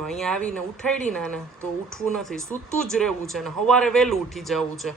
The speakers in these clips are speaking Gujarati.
અહીંયા આવીને ઉઠાડી ના તો ઉઠવું નથી સૂતું જ રહેવું છે ને સવારે વહેલું ઉઠી જવું છે.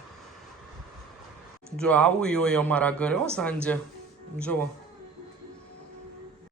જો આવું હોય અમારા ઘરે હો સાંજે. જુઓ.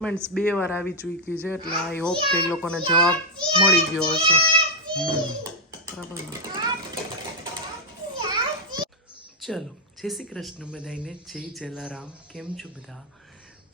કમેન્ટ્સ બે વાર આવી ચૂકી છે એટલે આઈ હોપ કે એ લોકોને જવાબ મળી ગયો હશે. બરાબર? ચલો જય શ્રી કૃષ્ણ બધાને જય જલારામ. કેમ છો બધા?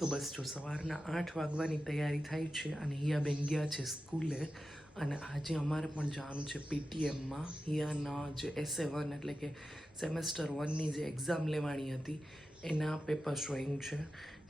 તો બસ જો સવારના આઠ વાગવાની તૈયારી થાય છે અને હિયાબેન ગયા છે સ્કૂલે અને આજે અમારે પણ જવાનું છે પીટીએમમાં. હિયાના જે એસે વન એટલે કે સેમેસ્ટર વનની જે એક્ઝામ લેવાની હતી, એના પેપર શોઈંગ છે.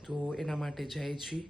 તો એના માટે જાય છીએ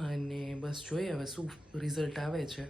અને બસ જોઈએ હવે શું રિઝલ્ટ આવે છે.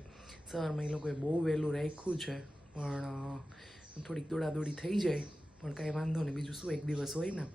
સવારમાં એ લોકોએ બહુ વહેલું રાખ્યું છે, પણ થોડીક દોડાદોડી થઈ જાય, પણ કાંઈ વાંધો નહીં. બીજું શું, એક દિવસ હોય ને.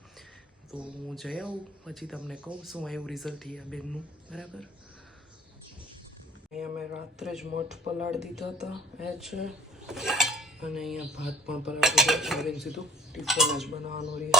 તો હું જઈ આવું, પછી તમને કહું શું આવ્યું રિઝલ્ટ થયા બેનનું, બરાબર? અહીંયા મેં રાત્રે જ મઠ પલાળી દીધા હતા, એ છે. અને અહીંયા ભાત પણ પલાળી દીધા છે. હવે સીધું ટિફિન જ બનાવવાનું રહે.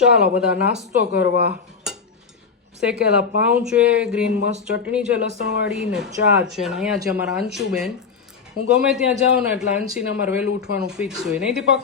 ચાલો બધા નાસ્તો કરવા. શેકેલા પાઉં છે ગ્રીન મસ્ત ચટણી છે લસણવાળી ને ચા છે. ને અહીંયા છે અમારા અંશુબેન. હું ગમે ત્યાં જાઉં ને એટલે અંશીને અમારે વહેલું ઉઠવાનું ફિક્સ હોય. નહીં દીપક?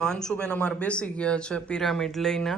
અંશુબેન અમારે બેસી ગયા છે પિરામિડ લઈને.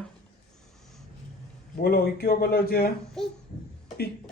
બોલો કયો બોલો છે? પિંક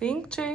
પિંક છે?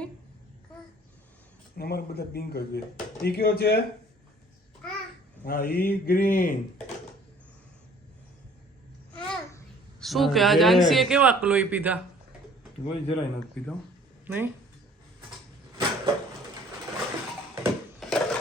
અમારે બધા પિંક જ છે. ઈ કયો છે? હા. ઈ ગ્રીન શું કે આજ અંશીએ કેવા લોહી પીધા? કોઈ જરાય નથી પીધો. નહીં?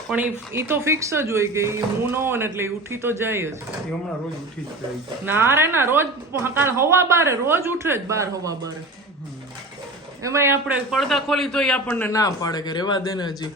પણ ઈ- ઈ તો ફિક્સ જ હોય કે ઈ હું ન હોય ને એટલે ઉઠી તો જાય જ. એ હમણાં રોજ ઉઠી જ જાય. છે ના રે ના રોજ કાલ હવા બારે રોજ ઉઠે જ બાર હવા બારે. એમાં આપણે પડદા ખોલી તો આપણને ના પાડે કે રેવા દે ને હજી.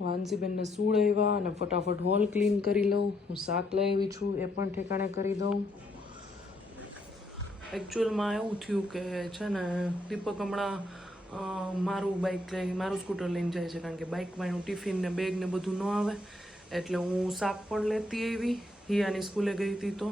વાંસીબેનને સૂળ આવ્યા અને ફટાફટ હોલ ક્લીન કરી લઉં. હું શાક લઈ આવી છું એ પણ ઠેકાણે કરી દઉં. એકચ્યુઅલમાં એવું થયું કે છે ને, દીપક હમણાં મારું બાઇક લઈ, મારું સ્કૂટર લઈને જાય છે, કારણ કે બાઇકમાં એનું ટિફિન ને બેગ ને બધું ન આવે. એટલે હું શાક પણ લેતી આવી, હિયાની સ્કૂલે ગઈ હતી તો.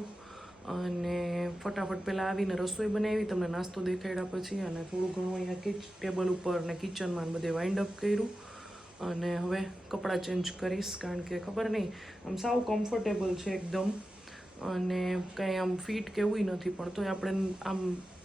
અને ફટાફટ પહેલાં આવીને રસોઈ બનાવી, તમને નાસ્તો દેખાડ્યા પછી અને થોડું ઘણું અહીંયા કિચ ટેબલ ઉપર ને કિચનમાં બધે વાઇન્ડ અપ કર્યું. અને હવે કપડાં ચેન્જ કરીશ, કારણ કે ખબર નહીં, આમ સાવ કમ્ફર્ટેબલ છે એકદમ. અને કંઈ આમ ફિટ કે નથી, પણ તોય આપણે આમ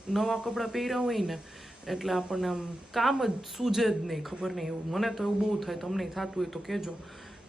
નવા કપડાં પહેર્યા હોય ને, એટલે આપણને આમ કામ જ સૂજે જ નહીં, ખબર નહીં એવું. મને તો એવું બહુ થાય તમને થતું હોય તો કહેજો.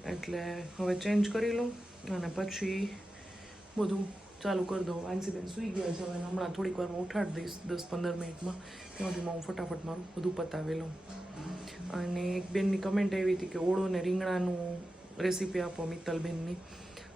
એટલે હવે ચેન્જ કરી લઉં અને પછી બધું ચાલુ કરી દઉં. વાંસીબેન સૂઈ ગયા છે, હવે હમણાં થોડીક વારમાં ઉઠાડી દઈશ દસ પંદર મિનિટમાં. ત્યાં હું ફટાફટ મારું બધું પતાવી લઉં. અને એક બેનની કમેન્ટ આવી હતી કે ઓળો ને રીંગણાનું રેસીપી આપો મિત્તલબેનની.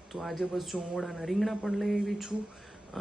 તો આજે બસ જો ઓળાના રીંગણા પણ લઈ આવી છું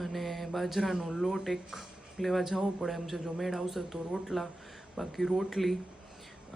અને બાજરાનો લોટ એક લેવા જવો પડે. એમ છે જો મેળ આવશે તો રોટલા, બાકી રોટલી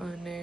અને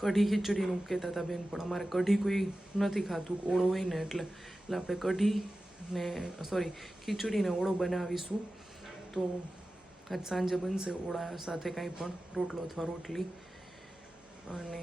કઢી ખીચડીનું કહેતા હતા બેન, પણ અમારે કઢી કોઈ નથી ખાતું, ઓળો હોય ને એટલે. એટલે આપણે કઢી ને સોરી ખીચડીને ઓળો બનાવીશું. તો આજ સાંજે બનશે ઓળા સાથે કાંઈ પણ, રોટલો અથવા રોટલી. અને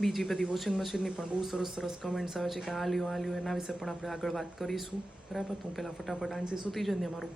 બીજી બધી વોશિંગ મશીનની પણ બહુ સરસ સરસ કમેન્ટ્સ આવે છે કે આ લ્યો આ લ્યો, એના વિશે પણ આપણે આગળ વાત કરીશું. બરાબર? તો હું પહેલાં ફટાફટ આંસી સૂતી જઈને મારું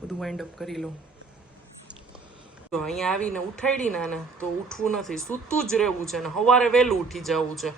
બધું વાઇન્ડ અપ કરી લઉં. તો અહીંયા આવીને ઉઠાડી ના ને તો ઉઠવું નથી, સૂતું જ રહેવું છે ને સવારે વહેલું ઉઠી જવું છે.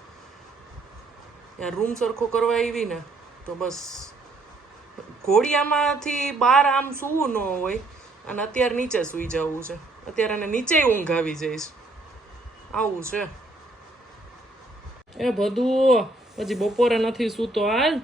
યાર રૂમ સરખો કરવા આવી ને તો બસ ઘોડિયામાંથી બહાર આમ સૂવું ન હોય અને અત્યારે નીચે સૂઈ જવું છે. અત્યારે એને નીચે ઊંઘ આવી જઈશ. આવું છે. એ બધું. પછી બપોરે નથી સૂતો હાલ.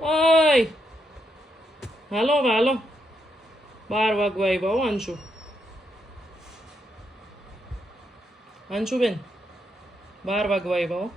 ઓય. હાલો હાલો. બાર વાગવા આવ્યા હો, અંશુ. અંશુબેન, બાર વાગવા આવ્યા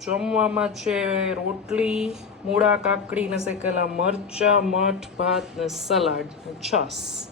જમવામાં છે રોટલી, મૂળા, કાકડી ને શેકેલા મરચા, મઠ, ભાત ને સલાડ ને છાસ.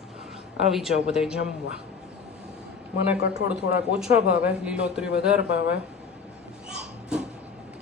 આવી જાઓ બધા જમવા. મને કઠોળ થોડાક ઓછા ભાવે લીલોતરી વધારે ભાવે.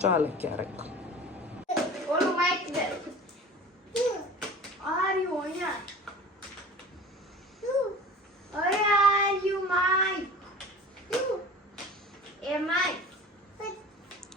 ચાલે ક્યારેક. દે. એ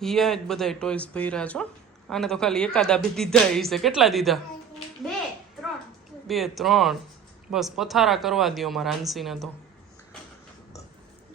હિયા જ બધા ટોયસ ભર્યા છો આને તો ખાલી એકાદા બી દીધા હશે કેટલા દીધા? બે ત્રણ. બે ત્રણ. બસ પથારા કરવા દ્યો મારા આંસીને તો.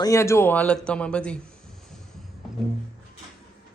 અહીંયા જુઓ હાલત તમે બધી.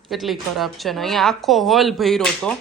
કેટલી ખરાબ છે ને, અહીંયા આખો હોલ ભર્યો તો.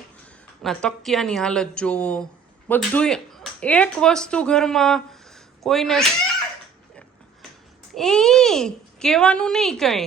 ના તકિયાની હાલત જુઓ. બધું એક વસ્તુ ઘરમાં કોઈને એ કહેવાનું નહીં કંઈ.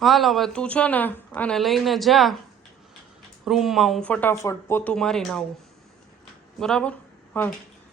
હાલ હવે તું છે ને, આને લઈને જા. રૂમમાં હું ફટાફટ પોતું મારીને આવું. બરાબર? હા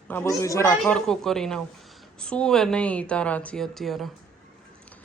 આ બધું જરા ખરખું કરીને આવું. સુવે નહીં તારાથી અત્યારે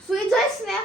સુઈ જઈશ ને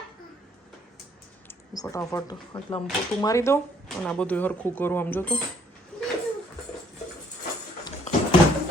ફટાફટ એટલે આમ પોતું મારી દઉં અને આ બધું હરખું કરું આમ જોતું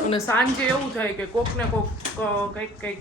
અને સાંજે એવું થાય કે કોક ને કોક કંઈક કંઈક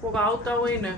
કોક આવતા હોય ને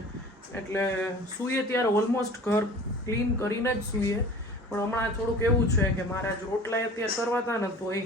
એટલે સૂઈએ ત્યારે ઓલમોસ્ટ ઘર ક્લીન કરીને જ સૂઈએ પણ હમણાં થોડુંક એવું છે કે મારે જ રોટલા અત્યારે કરવા હતા ને તો એ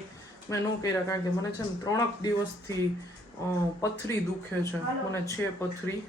મેં ન કર્યા કારણ કે મને છે ને ત્રણક દિવસથી પથરી દુખે છે. મને છે પથરી.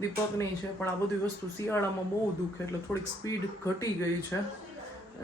દીપકની છે, પણ આ બધી વસ્તુ શિયાળામાં બહુ દુખે, એટલે થોડીક સ્પીડ ઘટી ગઈ છે.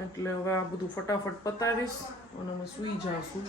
એટલે હવે આ બધું ફટાફટ પતાવીશ અને અમે સૂઈ જાશું.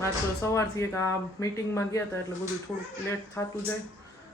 માત્ર સવારથી એક આ મિટિંગમાં ગયા હતા, એટલે બધું થોડુંક લેટ થતું જાય.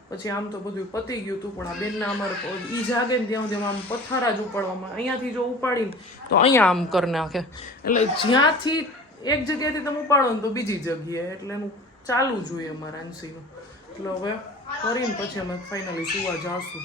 પછી આમ તો બધું પતી ગયું હતું, પણ આ બેનના અમારે ઈ જાગે ને ત્યાં સુધી આમ પથારા જ ઉપાડવામાં અહીંયાથી જો ઉપાડીને, તો અહીંયા આમ કરી નાખે. એટલે જ્યાંથી એક જગ્યાએથી તમે ઉપાડો ને તો બીજી જગ્યાએ, એટલે એનું ચાલુ જોઈએ અમારા આંસીનું એટલે હવે કરીને પછી અમે ફાઇનલી સુવા જાશું.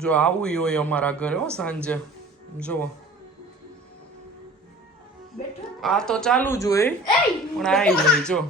જો આવું હોય અમારા ઘરે હો સાંજે. જુઓ. આ તો ચાલુ જ પણ આવી જાય જો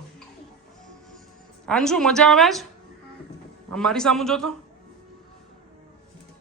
આંજુ, મજા આવે છે અમારી સામું જોતો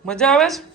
મજા આવે છે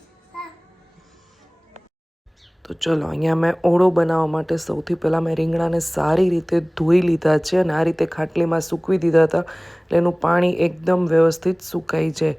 તો ચલો, અહીંયા મેં ઓળો બનાવવા માટે સૌથી પહેલાં મેં રીંગણાને સારી રીતે ધોઈ લીધા છે અને આ રીતે ખાટલીમાં સૂકવી દીધા હતા, એટલે એનું પાણી એકદમ વ્યવસ્થિત સુકાઈ જાય.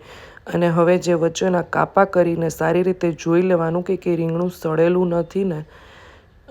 અને હવે જે વચ્ચેના કાપા કરીને સારી રીતે જોઈ લેવાનું કે કે રીંગણું સડેલું નથી ને,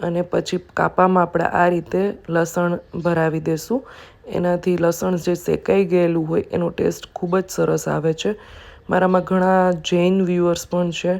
અને પછી કાપામાં આપણે આ રીતે લસણ ભરાવી દેશું. એનાથી લસણ જે શેકાઈ ગયેલું હોય એનો ટેસ્ટ ખૂબ જ સરસ આવે છે. મારામાં ઘણા જૈન વ્યુઅર્સ પણ છે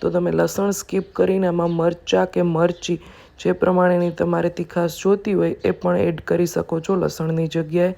તો તમે લસણ સ્કીપ કરીને આમાં મરચાં કે મરચી જે પ્રમાણેની તમારે તીખાશ જોતી હોય એ પણ એડ કરી શકો છો લસણની જગ્યાએ.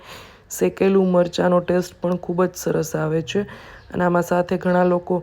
શેકેલું મરચાંનો ટેસ્ટ પણ ખૂબ જ સરસ આવે છે અને આમાં સાથે ઘણા લોકો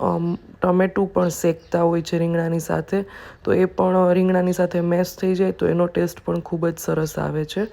ટમેટું પણ શેકતા હોય છે રીંગણાની સાથે. તો એ પણ રીંગણાની સાથે મેશ થઈ જાય તો એનો ટેસ્ટ પણ ખૂબ જ સરસ આવે છે.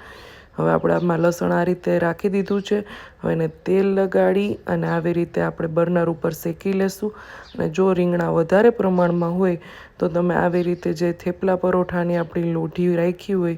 હવે આપણે આમાં લસણ આ રીતે રાખી દીધું છે. હવે એને તેલ લગાડી અને આવી રીતે આપણે બર્નર ઉપર શેકી લેશું. અને જો રીંગણા વધારે પ્રમાણમાં હોય, તો તમે આવી રીતે જે થેપલા પરોઠાની આપણી લોઢી રાખી હોય,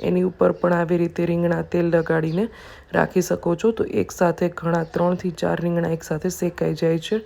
એની ઉપર પણ આવી રીતે રીંગણા તેલ લગાડીને રાખી શકો છો. તો એકસાથે ઘણા ત્રણથી ચાર રીંગણા એકસાથે શેકાઈ જાય છે.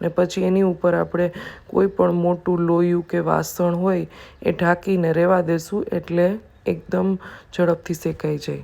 અને પછી એની ઉપર આપણે કોઈ પણ મોટું લોયું કે વાસણ હોય, એ ઢાંકીને રહેવા દેશું. એટલે એકદમ ઝડપથી શેકાઈ જાય.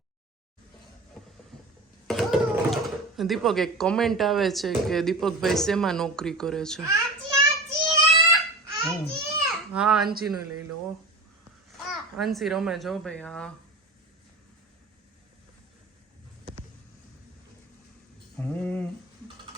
દીપક એક કોમેન્ટ આવે છે કે દીપકભાઈ શેમાં નોકરી કરે છે? હા આંચીનો લઈ લો. આંસી રમે જો ભાઈ હા. હું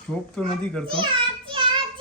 જોબ તો નથી કરતો.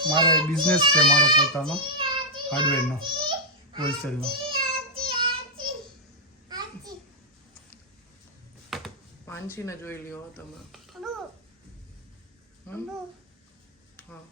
મારે બિઝનેસ છે મારો પોતાનો હાર્ડવેરનો હોલસેલનો આંચીને જોઈ લ્યો તમે. હા.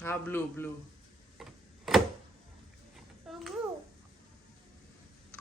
હા બ્લુ બ્લુ.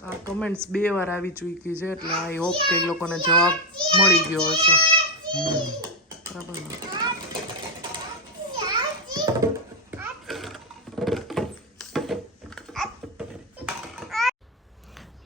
આ કમેન્ટ્સ બે વાર આવી ચૂકી છે એટલે આઈ હોપ કે એ લોકોને જવાબ મળી ગયો હશે. બરાબર ને?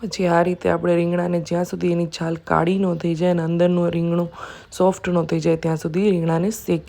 પછી આ રીતે આપણે રીંગણાને જ્યાં સુધી એની છાલ કાળી ન થઈ જાય અને અંદરનું રીંગણું સોફ્ટ ન થઈ જાય, ત્યાં સુધી રીંગણાને શેક,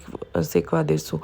શેકવા દેશું.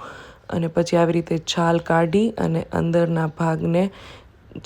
અને પછી આવી રીતે છાલ કાઢી અને અંદરના ભાગને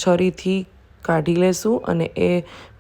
છરીથી કાઢી લેશું અને એ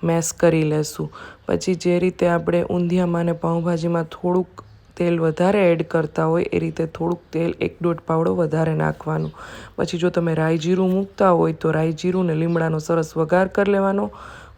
મેસ કરી લેશું. પછી જે રીતે આપણે ઊંધિયામાં અને પાઉંભાજીમાં થોડુંક તેલ વધારે એડ કરતા હોય એ રીતે થોડુંક તેલ એક દોઢ પાવડો વધારે નાખવાનું. પછી જો તમે રાઈ જીરું મૂકતા હોય તો રાઈ જીરું ને લીમડાનો સરસ વઘાર કરી લેવાનો.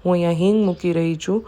હું અહીંયા હિંગ મૂકી રહી છું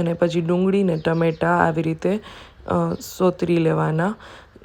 અને પછી ડુંગળી ને ટમેટાં આવી રીતે સોતરી લેવાના.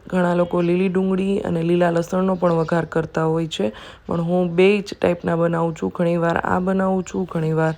ઘણા લોકો લીલી ડુંગળી અને લીલા લસણનો પણ વઘાર કરતા હોય છે. પણ હું બે જ ટાઈપના બનાવું છું. ઘણીવાર આ બનાવું છું, ઘણીવાર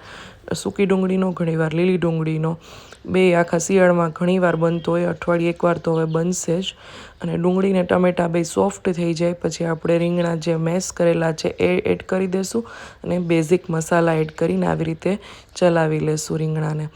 સૂકી ડુંગળીનો, ઘણીવાર લીલી ડુંગળીનો. બે આખા શિયાળમાં ઘણીવાર બનતો હોય, અઠવાડિયે એકવાર તો હવે બનશે જ. અને ડુંગળીને ટમેટાં બે સોફ્ટ થઈ જાય, પછી આપણે રીંગણા જે મેસ કરેલા છે એ એડ કરી દેશું અને બેઝિક મસાલા એડ કરીને આવી રીતે ચલાવી લેશું રીંગણાને.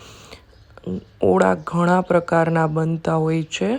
ઓળા ઘણા પ્રકારના બનતા હોય છે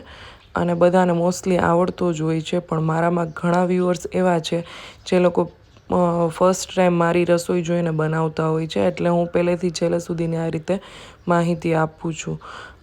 અને બધાને મોસ્ટલી આવડતો જ હોય છે, પણ મારામાં ઘણા વ્યુઅર્સ એવા છે, જે લોકો ફર્સ્ટ ટાઈમ મારી રસોઈ જોઈને બનાવતા હોય છે, એટલે હું પહેલેથી છેલ્લે સુધીની આ રીતે માહિતી આપું છું.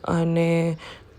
અને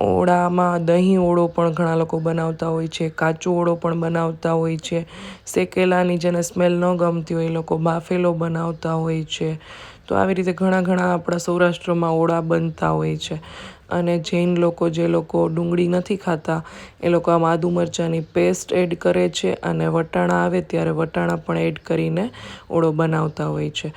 ઓળામાં દહીં ઓળો પણ ઘણા લોકો બનાવતા હોય છે, કાચો ઓળો પણ બનાવતા હોય છે. શેકેલાની જેને સ્મેલ ન ગમતી હોય એ લોકો બાફેલો બનાવતા હોય છે. તો આવી રીતે ઘણા ઘણા આપણા સૌરાષ્ટ્રમાં ઓળા બનતા હોય છે. અને જૈન લોકો જે લોકો ડુંગળી નથી ખાતા, એ લોકો આ આદુ મરચાંની પેસ્ટ એડ કરે છે અને વટાણા આવે ત્યારે વટાણા પણ એડ કરીને ઓળો બનાવતા હોય છે.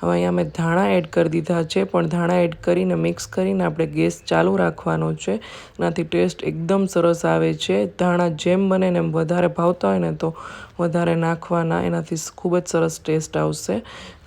હવે અહીંયા મેં ધાણા એડ કરી દીધા છે, પણ ધાણા એડ કરીને મિક્સ કરીને આપણે ગેસ ચાલુ રાખવાનો છે, એનાથી ટેસ્ટ એકદમ સરસ આવે છે. ધાણા જેમ બને ને એમ વધારે ભાવતા હોય ને તો વધારે નાખવાના, એનાથી ખૂબ જ સરસ ટેસ્ટ આવશે.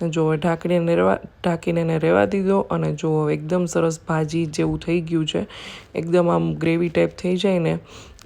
જો હવે ઢાંકીને રહેવા ઢાંકીને એને રહેવા દીધો અને જો હવે એકદમ સરસ ભાજી જેવું થઈ ગયું છે, એકદમ આમ ગ્રેવી ટાઈપ થઈ જાય ને,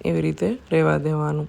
એવી રીતે રહેવા દેવાનું.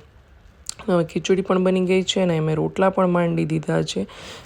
હવે ખીચડી પણ બની ગઈ છે અને મેં રોટલા પણ માંડી દીધા છે.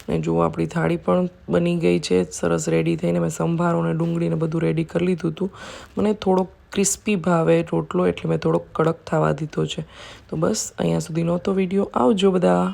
ને જુઓ આપણી થાળી પણ બની ગઈ છે, સરસ રેડી થઈને મેં સંભારો અને ડુંગળીને બધું રેડી કરી લીધું હતું. મને થોડોક ક્રિસ્પી ભાવે રોટલો એટલે મેં થોડોક કડક થવા દીધો છે. તો બસ, અહીંયા સુધીનો તો વીડિયો આવજો બધા.